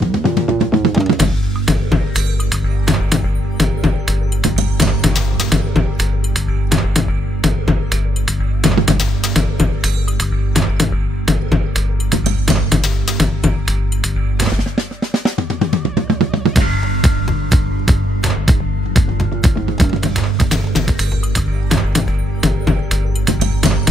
you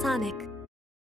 Sonic.